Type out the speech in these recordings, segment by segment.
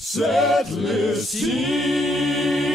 Setlist Tees.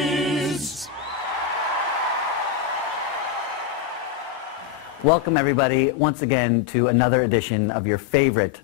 Welcome, everybody, once again to another edition of your favorite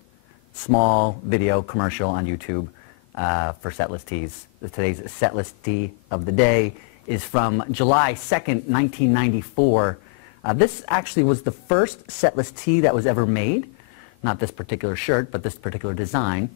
small video commercial on YouTube uh, for Setlist Tees. Today's Setlist Tee of the day is from July 2nd, 1994. Uh, this actually was the first Setlist Tee that was ever made. Not this particular shirt, but this particular design.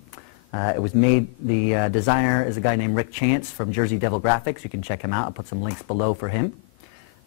Uh, it was made, the uh, designer is a guy named Rick Chance from Jersey Devil Graphics. You can check him out. I'll put some links below for him.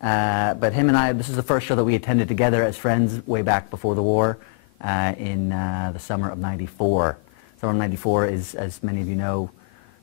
Uh, but him and I, this is the first show that we attended together as friends way back before the war uh, in uh, the summer of 94. Summer of 94 is, as many of you know,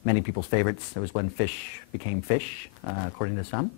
many people's favorites. It was when Phish became Phish, uh, according to some.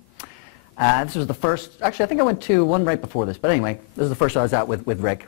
this was the first, actually I think I went to one right before this, but anyway, this is the first show I was out with, with Rick.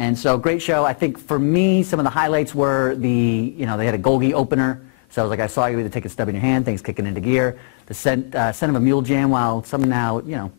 And so great show. I think for me, some of the highlights were the, you know, they had a Golgi opener. So I was like, I saw you with the ticket stub in your hand, things kicking into gear. The scent, uh, scent of a mule jam, while some now, you know,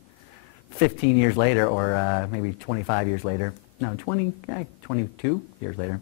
15 years later or uh, maybe 25 years later, no, 20, eh, 22 years later,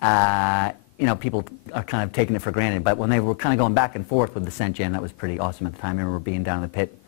uh, you know, people are kind of taking it for granted. But when they were kind of going back and forth with the scent jam, that was pretty awesome at the time. I remember being down in the pit.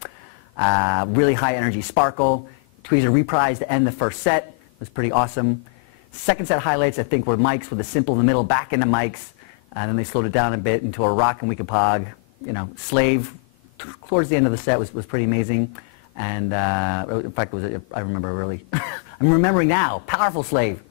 Uh, really high energy sparkle. Tweezer reprised to end the first set was pretty awesome. Second set highlights, I think, were Mike's with the simple in the middle, back into Mike's, and then they slowed it down a bit into a rock and Weekapaug. You know, Slave, towards the end of the set was, was pretty amazing. And uh, in fact, it was, I remember really, I'm remembering now, powerful Slave.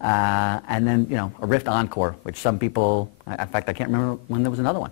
Uh, and then, you know, a Rift Encore, which some people, in fact, I can't remember when there was another one.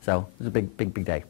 So it was a big, big, big day.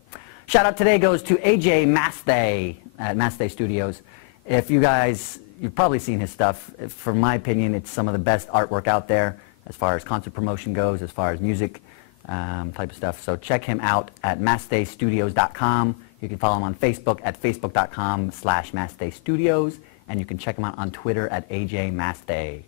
Shout out today goes to AJ Masthay at Masthay Studios. If you guys you've probably seen his stuff. For my opinion, it's some of the best artwork out there as far as concert promotion goes, as far as music um, type of stuff. So check him out at masthaystudios.com. You can follow him on Facebook at facebook.com slash masthaystudios, and you can check him out on Twitter at ajmasthay.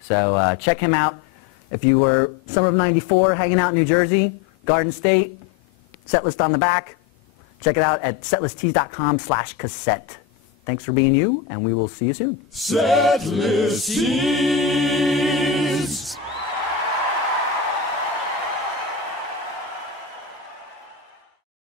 So uh, check him out. If you were summer of 94 hanging out in New Jersey, Garden State, setlist on the back, check it out at setlisttees.com slash cassette. Thanks for being you, and we will see you soon.